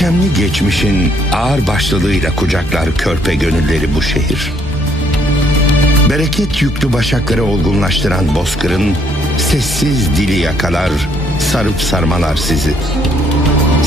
Görkemli geçmişin ağır başlılığıyla kucaklar körpe gönülleri bu şehir. Bereket yüklü başakları olgunlaştıran bozkırın sessiz dili yakalar, sarıp sarmalar sizi.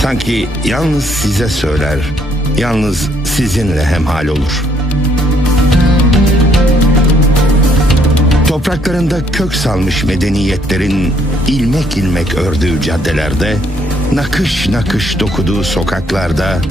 Sanki yalnız size söyler, yalnız sizinle hemhal olur. Topraklarında kök salmış medeniyetlerin ilmek ilmek ördüğü caddelerde, nakış nakış dokuduğu sokaklarda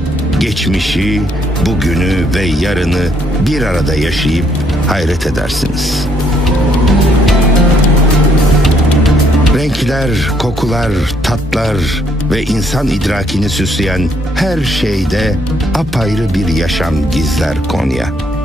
geçmişi, bugünü ve yarını bir arada yaşayıp hayret edersiniz. Renkler, kokular, tatlar ve insan idrakini süsleyen her şeyde apayrı bir yaşam gizler Konya.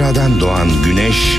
Hadra'dan doğan güneş,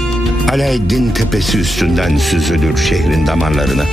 Alaeddin tepesi üstünden süzülür şehrin damarlarına.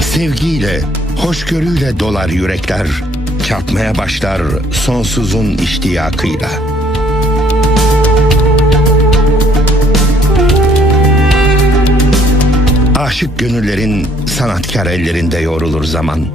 Sevgiyle, hoşgörüyle dolar yürekler, çarpmaya başlar sonsuzun iştiyakıyla. Aşık gönüllerin sanatkar ellerinde yoğrulur zaman.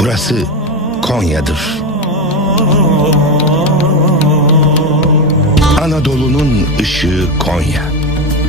Burası Konya'dır. Anadolu'nun ışığı Konya.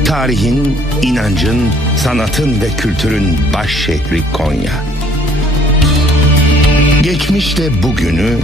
Tarihin, inancın, sanatın ve kültürün baş şehri Konya. Geçmişle bugünü,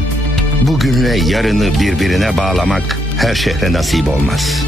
bugünle yarını birbirine bağlamak her şehre nasip olmaz.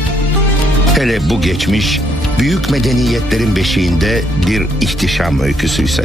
Hele bu geçmiş, büyük medeniyetlerin beşiğinde bir ihtişam öyküsü ise.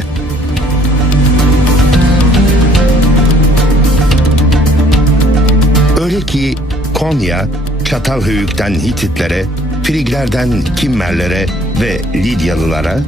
Öyle ki Konya, Çatalhöyük'ten Hititlere, Friglerden Kimmerlere ve Lidyalılara,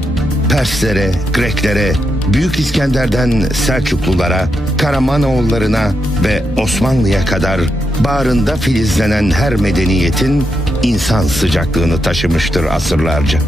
Perslere, Greklere, Büyük İskender'den Selçuklulara, Karamanoğullarına ve Osmanlı'ya kadar bağrında filizlenen her medeniyetin insan sıcaklığını taşımıştır asırlarca.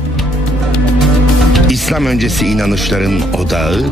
İslam öncesi inanışların odağı,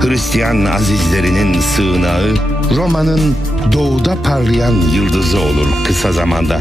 Hristiyan azizlerinin sığınağı, Roma'nın doğuda parlayan yıldızı olur kısa zamanda.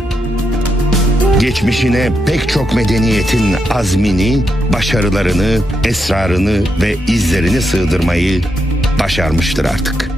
Geçmişine pek çok medeniyetin azmini, başarılarını, esrarını ve izlerini sığdırmayı başarmıştır artık.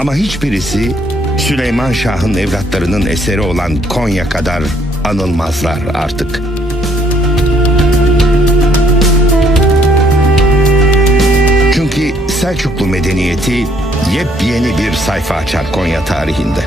Ama hiçbirisi Süleyman Şah'ın evlatlarının eseri olan Konya kadar anılmazlar artık. Selçuklu medeniyeti yepyeni bir sayfa açar Konya tarihinde.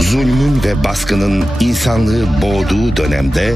Zulmün ve baskının insanlığı boğduğu dönemde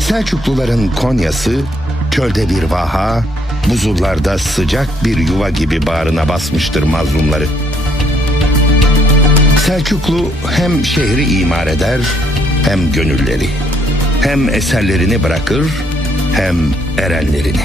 Selçukluların Konya'sı çölde bir vaha, buzullarda sıcak bir yuva gibi bağrına basmıştır mazlumları. Selçuklu hem şehri imar eder hem gönülleri. Hem eserlerini bırakır hem erenlerini.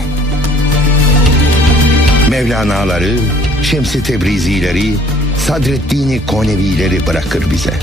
Mevlana'ları, Şemsi Tebrizileri, Sadreddin'i Konevileri bırakır bize.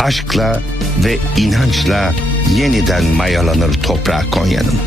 Aşkla ve inançla yeniden mayalanır toprağı Konya'nın.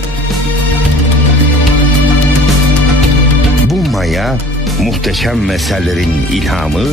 Bu maya muhteşem mesellerin ilhamı,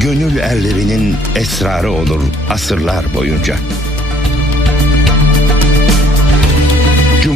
gönül erlerinin esrarı olur asırlar boyunca.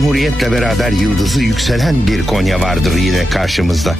Cumhuriyetle beraber yıldızı yükselen bir Konya vardır yine karşımızda.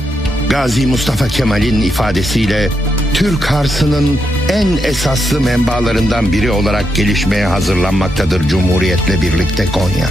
Gazi Mustafa Kemal'in ifadesiyle Türk Harsı'nın en esaslı menbalarından biri olarak gelişmeye hazırlanmaktadır Cumhuriyet'le birlikte Konya.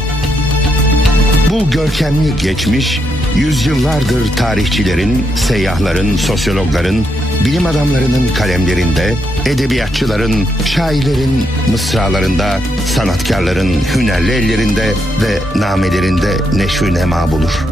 Bu görkemli geçmiş yüzyıllardır tarihçilerin, seyyahların, sosyologların, bilim adamlarının kalemlerinde, edebiyatçıların, şairlerin mısralarında, sanatkarların hünerli ellerinde ve namelerinde neşvü nema bulur.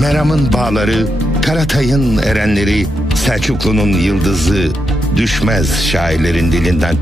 Meram'ın bağları, Karatay'ın erenleri, Selçuklu'nun yıldızı düşmez şairlerin dilinden.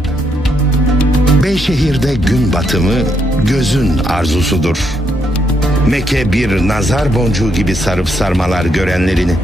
Beyşehir'de gün batımı gözün arzusudur. Mekke bir nazar boncuğu gibi sarıp sarmalar görenlerini.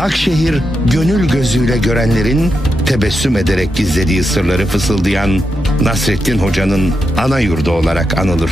Akşehir gönül gözüyle görenlerin tebessüm ederek gizlediği sırları fısıldayan Nasrettin Hoca'nın ana yurdu olarak anılır.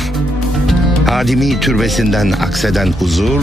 Adimi türbesinden akseden huzur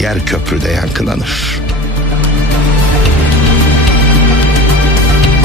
yer köprüde yankılanır.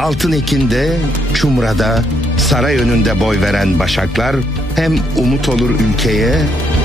Altınekin'de, Çumra'da, saray önünde boy veren başaklar hem umut olur ülkeye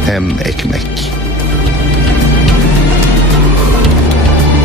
hem ekmek.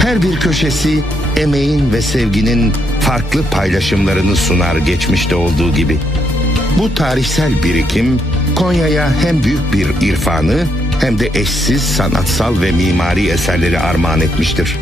Her bir köşesi emeğin ve sevginin farklı paylaşımlarını sunar geçmişte olduğu gibi. Bu tarihsel birikim Konya'ya hem büyük bir irfanı hem de eşsiz sanatsal ve mimari eserleri armağan etmiştir.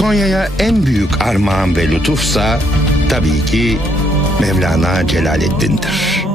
Konya'ya en büyük armağan ve lütufsa tabii ki Mevlana Celaleddin'dir.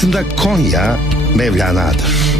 Aslında Konya Mevlana'dır.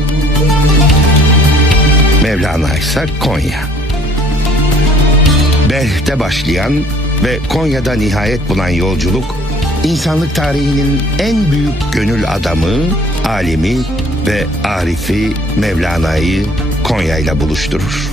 Mevlana ise Konya. Belh'te başlayan ve Konya'da nihayet bulan yolculuk, insanlık tarihinin en büyük gönül adamı, alimi ve arifi Mevlana'yı Konya ile buluşturur.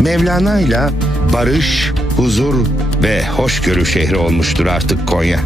Mevlana ile barış, huzur ve hoşgörü şehri olmuştur artık Konya.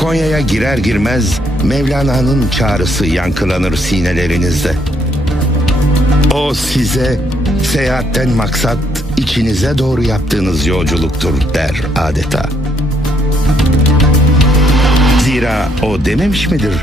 Konya'ya girer girmez Mevlana'nın çağrısı yankılanır sinelerinizde. O size seyahatten maksat içinize doğru yaptığınız yolculuktur der adeta. Zira o dememiş midir?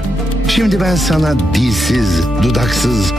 Şimdi ben sana dilsiz, dudaksız,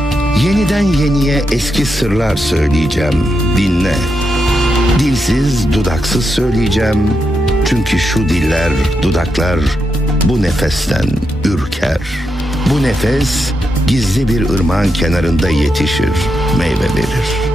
yeniden yeniye eski sırlar söyleyeceğim. Dinle. Dilsiz, dudaksız söyleyeceğim. Çünkü şu diller, dudaklar bu nefesten ürker. Bu nefes gizli bir ırmağın kenarında yetişir, meyve verir.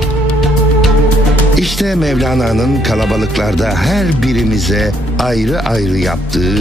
İşte Mevlana'nın kalabalıklarda her birimize ayrı ayrı yaptığı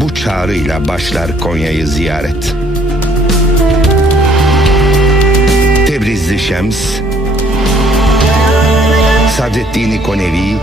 bu çağrıyla başlar Konya'yı ziyaret. Tebrizli Şems, Sadreddin Konevi,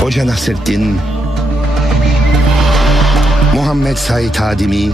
Hoca Nasreddin, Muhammed Said Hadimi,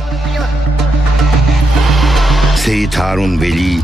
Seyit Harun Veli,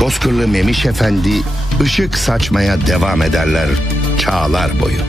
Bozkırlı Memiş Efendi ışık saçmaya devam ederler çağlar boyu.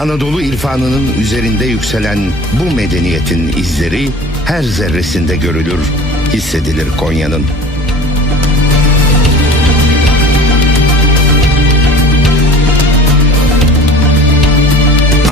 Anadolu irfanının üzerinde yükselen bu medeniyetin izleri her zerresinde görülür, hissedilir Konya'nın.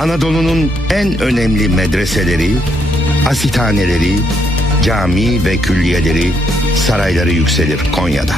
Anadolu'nun en önemli medreseleri, asithaneleri, cami ve külliyeleri, sarayları yükselir Konya'da.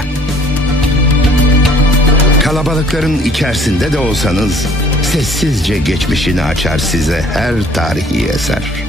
Kalabalıkların içerisinde de olsanız sessizce geçmişini açar size her tarihi eser.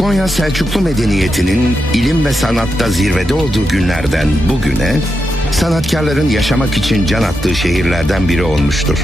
Konya Selçuklu medeniyetinin ilim ve sanatta zirvede olduğu günlerden bugüne sanatkarların yaşamak için can attığı şehirlerden biri olmuştur.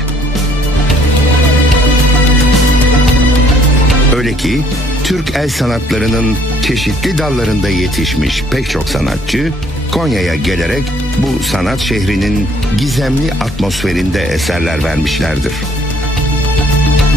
Öyle ki Türk el sanatlarının çeşitli dallarında yetişmiş pek çok sanatçı Konya'ya gelerek bu sanat şehrinin gizemli atmosferinde eserler vermişlerdir.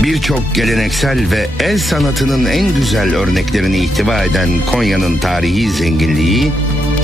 Birçok geleneksel ve el sanatının en güzel örneklerini ihtiva eden Konya'nın tarihi zenginliği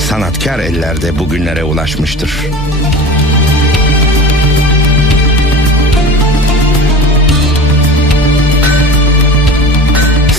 sanatkar ellerde bugünlere ulaşmıştır.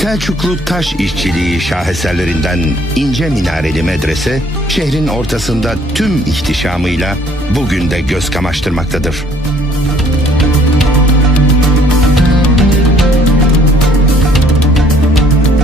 Selçuklu taş işçiliği şaheserlerinden ince minareli medrese şehrin ortasında tüm ihtişamıyla bugün de göz kamaştırmaktadır.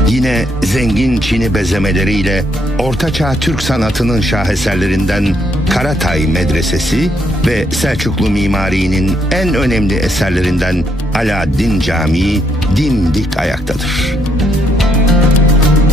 Yine zengin çini bezemeleriyle Ortaçağ Türk sanatının şaheserlerinden Karatay Medresesi ve Selçuklu mimarinin en önemli eserlerinden Alaaddin Camii dimdik ayaktadır.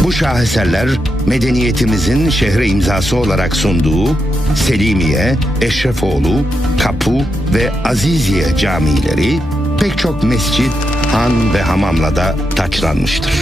Bu şaheserler medeniyetimizin şehre imzası olarak sunduğu Selimiye, Eşrefoğlu, Kapu ve Aziziye camileri pek çok mescit, han ve hamamla da taçlanmıştır.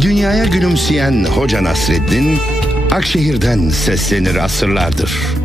Dünyaya gülümseyen Hoca Nasreddin, Akşehir'den seslenir asırlardır.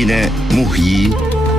Yine Muhyi,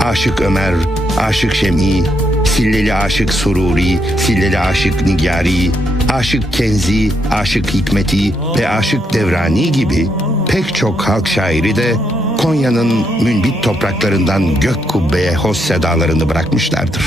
Aşık Ömer, Aşık Şemi, Silleli Aşık Sururi, Silleli Aşık Nigari, Aşık Kenzi, Aşık Hikmeti ve Aşık Devrani gibi pek çok halk şairi de Konya'nın münbit topraklarından gök kubbeye hoş sedalarını bırakmışlardır.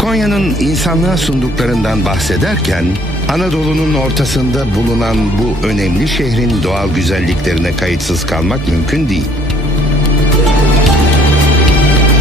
Konya'nın insanlığa sunduklarından bahsederken Anadolu'nun ortasında bulunan bu önemli şehrin doğal güzelliklerine kayıtsız kalmak mümkün değil.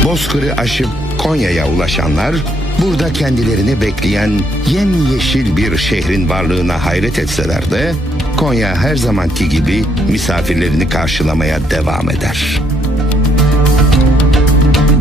Bozkır'ı aşıp Konya'ya ulaşanlar burada kendilerini bekleyen yemyeşil bir şehrin varlığına hayret etseler de Konya her zamanki gibi misafirlerini karşılamaya devam eder.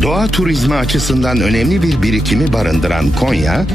Doğa turizmi açısından önemli bir birikimi barındıran Konya,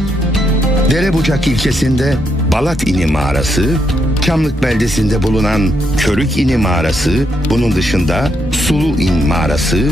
Derebucak ilçesinde Balat İni Mağarası, Çamlık beldesinde bulunan Körük İni Mağarası, bunun dışında Sulu İn Mağarası,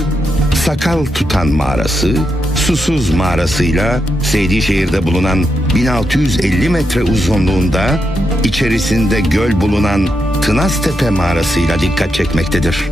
Sakal Tutan Mağarası, Susuz Mağarası'yla Seydişehir'de bulunan 1650 metre uzunluğunda içerisinde göl bulunan Tınaztepe Mağarası'yla dikkat çekmektedir.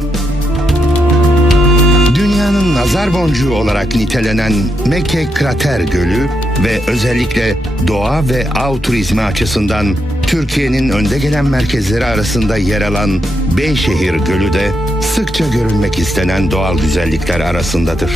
Dünyanın nazar boncuğu olarak nitelenen Mekke Krater Gölü ve özellikle doğa ve av turizmi açısından Türkiye'nin önde gelen merkezleri arasında yer alan Beyşehir Gölü de sıkça görülmek istenen doğal güzellikler arasındadır.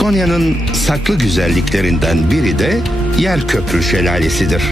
Konya'nın saklı güzelliklerinden biri de Yerköprü Şelalesi'dir.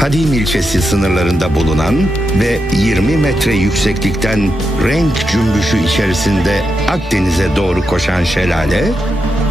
Hadim ilçesi sınırlarında bulunan ve 20 metre yükseklikten renk cümbüşü içerisinde Akdeniz'e doğru koşan şelale,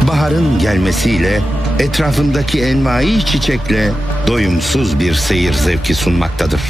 baharın gelmesiyle etrafındaki envai çiçekle doyumsuz bir seyir zevki sunmaktadır.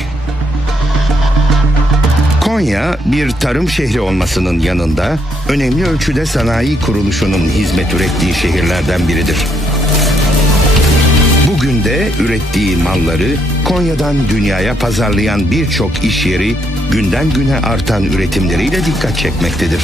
Konya bir tarım şehri olmasının yanında önemli ölçüde sanayi kuruluşunun hizmet ürettiği şehirlerden biridir. Bugün de ürettiği malları Konya'dan dünyaya pazarlayan birçok iş yeri günden güne artan üretimleriyle dikkat çekmektedir.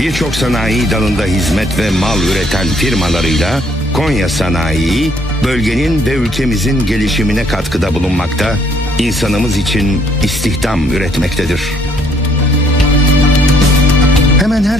Birçok sanayi dalında hizmet ve mal üreten firmalarıyla Konya Sanayi, bölgenin ve ülkemizin gelişimine katkıda bulunmakta, insanımız için istihdam üretmektedir.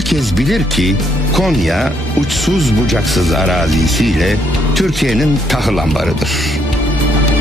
Herkes bilir ki Konya uçsuz bucaksız arazisiyle Türkiye'nin tahıl ambarıdır.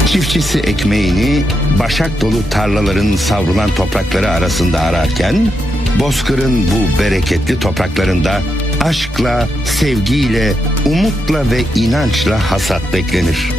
Çiftçisi ekmeğini başak dolu tarlaların savrulan toprakları arasında ararken Bozkır'ın bu bereketli topraklarında aşkla, sevgiyle, umutla ve inançla hasat beklenir.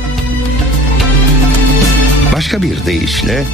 Başka bir deyişle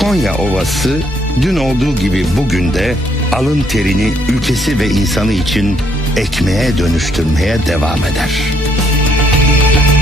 Konya Ovası dün olduğu gibi bugün de alın terini ülkesi ve insanı için ekmeğe dönüştürmeye devam eder.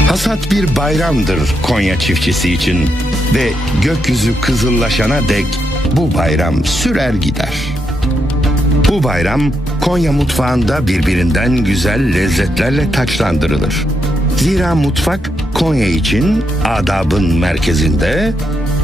Hasat bir bayramdır Konya çiftçisi için ve gökyüzü kızıllaşana dek bu bayram sürer gider. Bu bayram Konya mutfağında birbirinden güzel lezzetlerle taçlandırılır. Zira mutfak Konya için adabın merkezinde,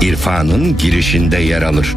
irfanın girişinde yer alır.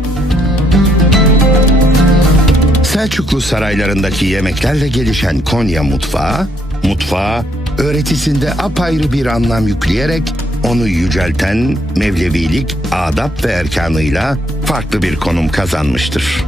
Selçuklu saraylarındaki yemeklerle gelişen Konya mutfağı, mutfağa öğretisinde apayrı bir anlam yükleyerek onu yücelten Mevlevilik, adap ve erkanıyla farklı bir konum kazanmıştır.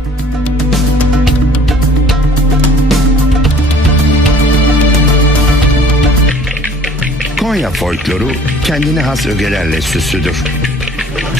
Konya folkloru kendine has ögelerle süslüdür.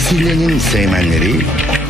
Sillenin seymenleri,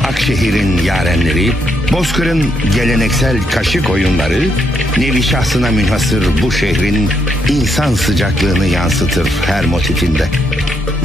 Akşehir'in yarenleri, Bozkır'ın geleneksel kaşık oyunları, nevi şahsına münhasır bu şehrin insan sıcaklığını yansıtır her motifinde.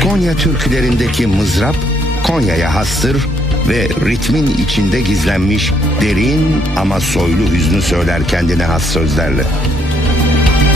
Konya türkülerindeki mızrap Konya'ya hastır ve ritmin içinde gizlenmiş derin ama soylu hüznü söyler kendine has sözlerle.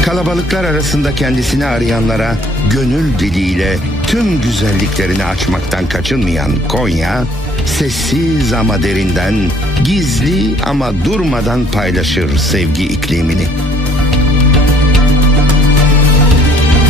Kalabalıklar arasında kendisini arayanlara gönül diliyle tüm güzelliklerini açmaktan kaçınmayan Konya, sessiz ama derinden, gizli ama durmadan paylaşır sevgi iklimini.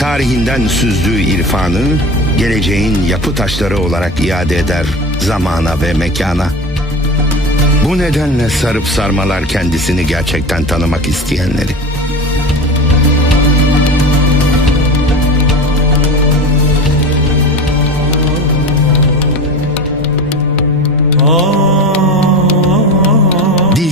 Tarihinden süzdüğü irfanı, geleceğin yapı taşları olarak iade eder zamana ve mekana. Bu nedenle sarıp sarmalar kendisini gerçekten tanımak isteyenleri.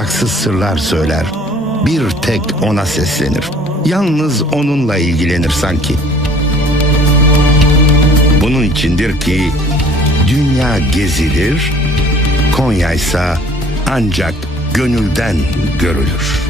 Dudaksız sırlar söyler. Bir tek ona seslenir. Yalnız onunla ilgilenir sanki. Bunun içindir ki dünya gezilir, Konya ise ancak gönülden görülür.